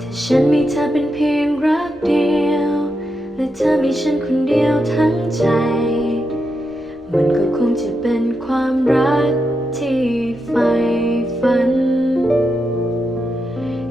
ถ้าฉันมีเธอเป็นเพียงรักเดียว และเธอมีฉันคนเดียวทั้งใจ มันก็คงจะเป็นความรักที่ใฝ่ฝัน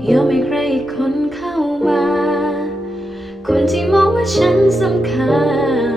ยอมให้ใครคนเข้ามา คนที่มองว่าฉันสำคัญ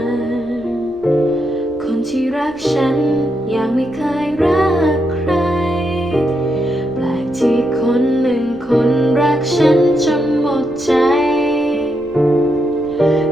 คนหนึ่งคนรักฉันจนหมดใจ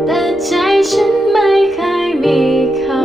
แต่ใจฉันไม่เคยมีเขา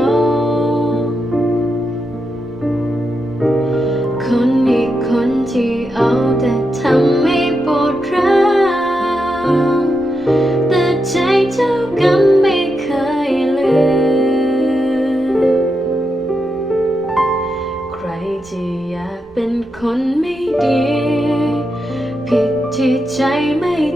คนอีกคนที่เอาแต่ทำ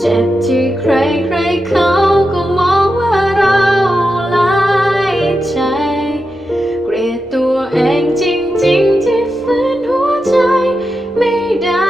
เจ็บที่ใครใครๆเขาก็มองว่าเราลายใจ เกลียดตัวเองจริงๆที่ฝืนหัวใจไม่ได้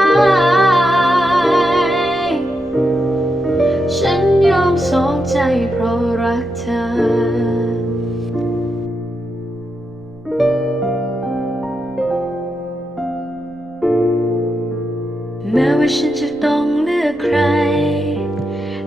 ฉันยอมสองใจเพราะรักเธอแม้ว่าฉันจะต้องเลือกใคร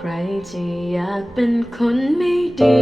ใครที่อยากเป็นคนไม่ดี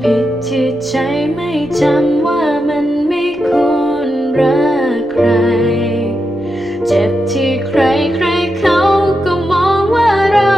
ผิดที่ใจไม่จำว่ามันไม่ควรรักใคร เจ็บที่ใครใครเขาก็มองว่าเรา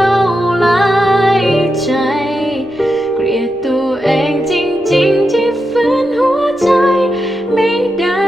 หลายใจ เกลียดตัวเองจริงๆที่ฝืนหัวใจไม่ได้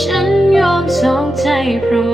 ฉันยอมสองใจเพราะ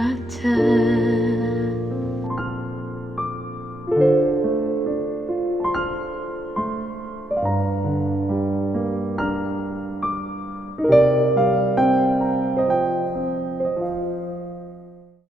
อ